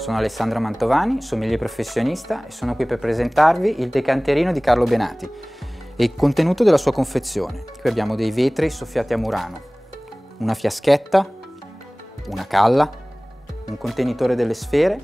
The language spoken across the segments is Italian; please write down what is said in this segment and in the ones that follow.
Sono Alessandro Mantovani, sommelier professionista e sono qui per presentarvi il decanterino di Carlo Benati e il contenuto della sua confezione. Qui abbiamo dei vetri soffiati a Murano, una fiaschetta, una calla, un contenitore delle sfere,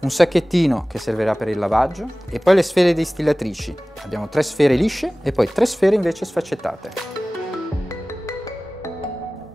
un sacchettino che servirà per il lavaggio e poi le sfere distillatrici. Abbiamo tre sfere lisce e poi tre sfere invece sfaccettate.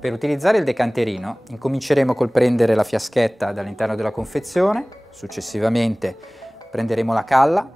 Per utilizzare il decanterino incominceremo col prendere la fiaschetta dall'interno della confezione, successivamente prenderemo la calla,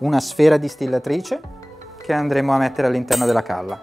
una sfera distillatrice che andremo a mettere all'interno della calla.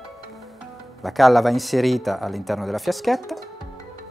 La calla va inserita all'interno della fiaschetta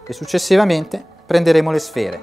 e successivamente prenderemo le sfere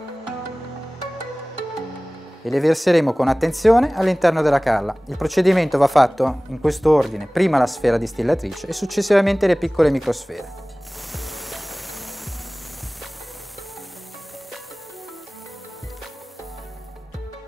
e le verseremo con attenzione all'interno della calla. Il procedimento va fatto in questo ordine, prima la sfera distillatrice e successivamente le piccole microsfere.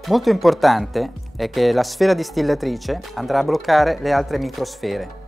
Molto importante è che la sfera distillatrice andrà a bloccare le altre microsfere.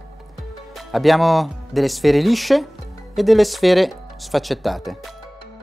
Abbiamo delle sfere lisce e delle sfere sfaccettate.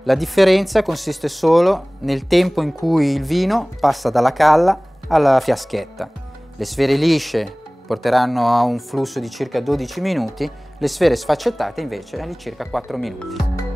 La differenza consiste solo nel tempo in cui il vino passa dalla calla alla fiaschetta. Le sfere lisce porteranno a un flusso di circa 12 minuti, le sfere sfaccettate invece di circa 4 minuti.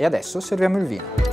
E adesso serviamo il vino.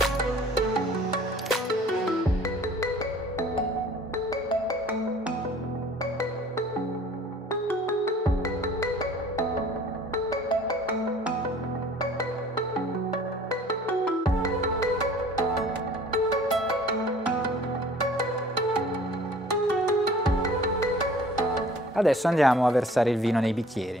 Adesso andiamo a versare il vino nei bicchieri.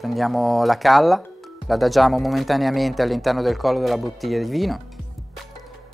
Prendiamo la calla, la adagiamo momentaneamente all'interno del collo della bottiglia di vino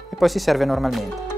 e poi si serve normalmente.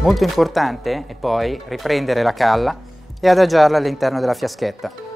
Molto importante è poi riprendere la calla e adagiarla all'interno della fiaschetta.